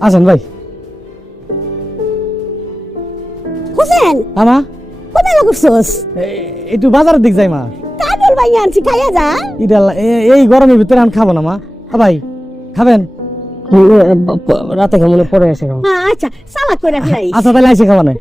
আসেন ভাই। হোসেন! আমা? কোথায় করছস? এ- একটু বাজারের দিক যাই মা। কাজল ভাই আনছি খাইয়া যা। এ- এই গরমের ভিতরে আমি খাব না মা। আ ভাই খাবেন? রাতে কেমন পরে এসে খাব। হ্যাঁ আচ্ছা সালাদ করে ফেলাই আচ্ছা তাহলে আইসে খাওয়ানে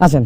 আসেন।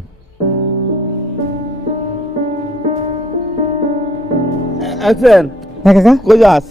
আছেন? হ্যাঁ কাকা? কই যাস?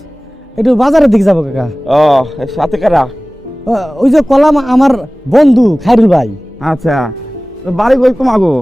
একটু বাজারের দিক যাব কাকা। ও সাথে কারা? ওই যে কলাম আমার বন্ধু খাইরুল ভাই। আচ্ছা তো বাড়ি কই কমাগো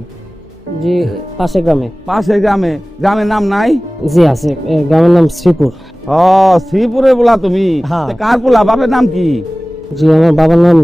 জি পাশে গ্রামে। পাশের গ্রামে গ্রামের নাম নাই? জি আছে গ্রামের নাম শ্রীপুর। ও শ্রীপুরে বলা তুমি? হ্যাঁ। তা কার পোলা বাপের নাম কি? জি আমার বাবার নাম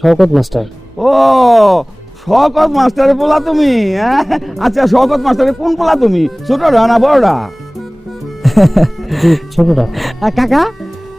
শওকত মাস্টার। ও শকত মাস্টারের পোলা তুমি হ্যাঁ? আচ্ছা শকত মাস্টারের কোন পোলা তুমি? ছোটরা না বড়রা? জি ছোটটা আর কাকা?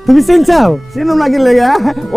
তুমি চিনছাও চিনো নাকি লেগে?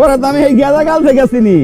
ওরা তো আমি এই গেদা গাল থেকে চিনি।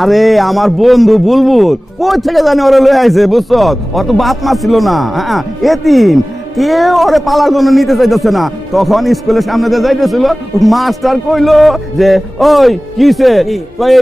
আরে আমার বন্ধু বুলবুল কই থেকে জানি ওরা লয়ে আইছে বুঝছ? অত বাপ মা ছিল না হ্যাঁ এতিম। কেউ ওরে পালার জন্য নিতে চাইতেছে না। তখন স্কুলের সামনে দিয়ে যাইতেছিল মাস্টার কইলো যে ওই কিসে এই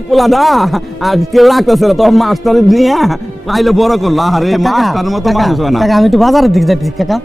পোলাডা আর কেউ রাখতেছে না। তখন মাস্টার নিয়ে পাইলে বড় করল আরে মাস্টার মতো মানুষ হয় না। আমি একটু বাজারের দিক যাইতেছি কাকা।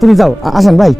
তুমি যাও আসেন ভাই।